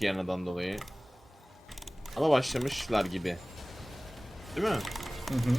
Kiana'dan dolayı. Ama başlamışlar gibi. Değil mi? Hı hı.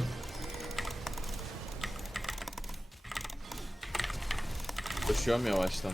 Koşuyorum yavaştan.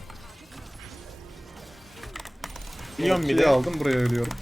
Biliyorum bir de aldım buraya ölüyorum.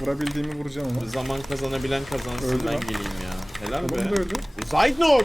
Vurabildiğimi vuracağım ama. zaman kazanabilen kazansın Öldü ben geleyim ya. Helal Oğlum da be. öldü. Zeidnot!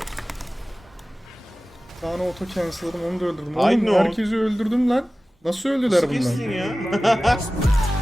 Bir tane auto cancel'ladım onu da öldürdüm. Ay Oğlum herkesi öldürdüm lan. Nasıl öldüler Nasıl bunlar? ya?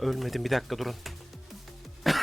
Ölmedim bir dakika durun.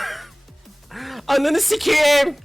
Ananı sikeyim.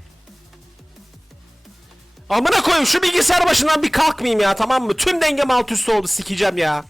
Amına koyayım şu bilgisayar başından bir kalkmayayım ya tamam mı? Tüm dengem alt üst oldu sikeceğim ya.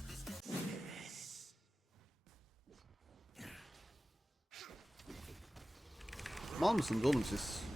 Mal mısınız oğlum siz?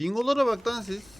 Bingolara bak lan siz.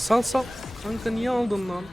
Sal sal. Kanka niye aldın lan?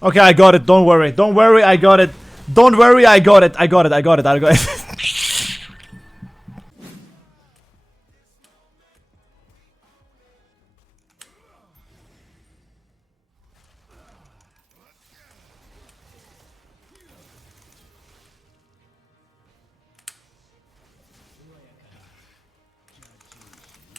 Okay, I got it. Don't worry. Don't worry. I got it. Don't worry. I got it. I got it. I got it. I got it.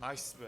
Nice be.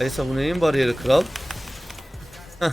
Aysa bu neyin bariyeri kral?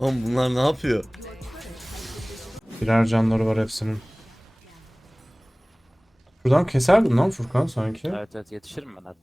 Oğlum bunlar ne yapıyor? Birer canları var hepsinin. Buradan keserdin lan Furkan sanki. Evet evet yetişirim ben hatta.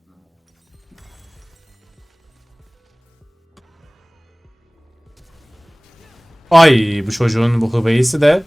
Ay bu çocuğun bu hıveyisi de.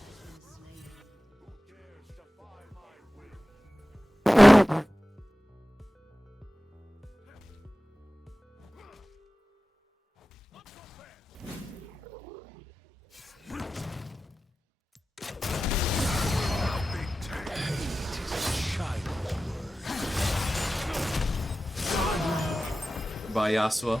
Bayasuo.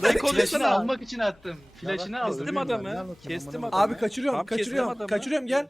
Flash'ını almak için attım. Flash'ını aldım. Kestim adamı. Kestim adamı. Abi kaçırıyorum, kestim kaçırıyorum, adamı. kaçırıyorum gel.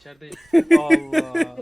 İçerideyim. Allah.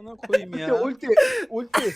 Ona koyayım ya. ulti, ulti.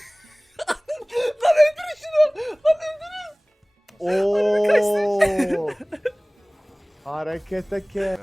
Oo. Harekete ke.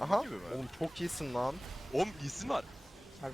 Aha. Oğlum çok iyisin lan. Oğlum iyisin var.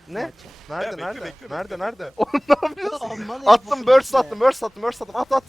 Ne? Nerede bekle, nerede? bekle, nerede nerede? Oğlum ne yapıyorsun? attım burst attım burst attım burst attım at at.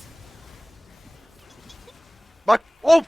Bak hop.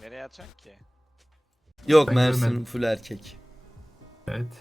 Nereye atacaksın ki? Yok Mersin full erkek. Evet.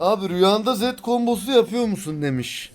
Abi rüyanda Z kombosu yapıyor musun demiş.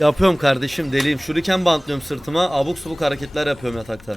Yapıyorum kardeşim deliyim. Şuriken bantlıyorum sırtıma. Abuk subuk hareketler yapıyorum yatakta.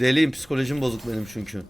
Deliyim psikolojim bozuk benim çünkü.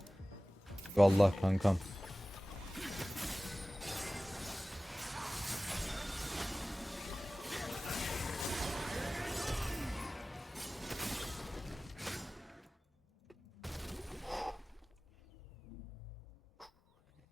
Vallahi kankam.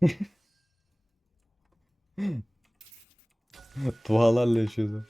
Dualarla yaşıyordu.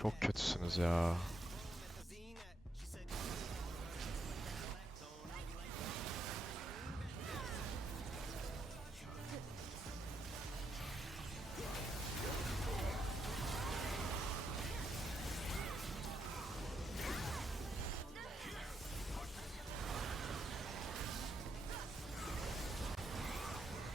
Çok kötüsünüz ya.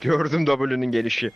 Gördüm W'nün gelişi.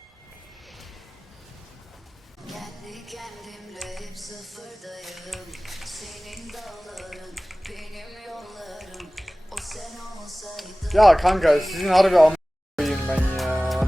Kendi kendimle hep sıfırdayım Senin dağların benim yollarım O sen olsaydın Ya kanka sizin harbi am koyayım ben ya.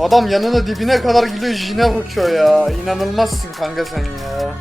Adam yanına dibine kadar gidiyor jine bakıyor ya. İnanılmazsın kanka sen ya.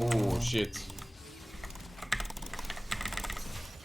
Oh shit.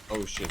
Oh shit.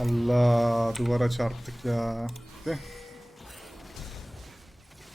Allah duvara çarptık ya. De.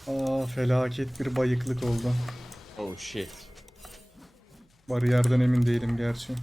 Aa felaket bir bayıklık oldu. Oh shit. Bariyerden emin değilim gerçi.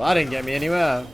I didn't get me anywhere.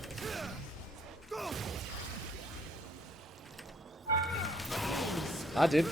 I did.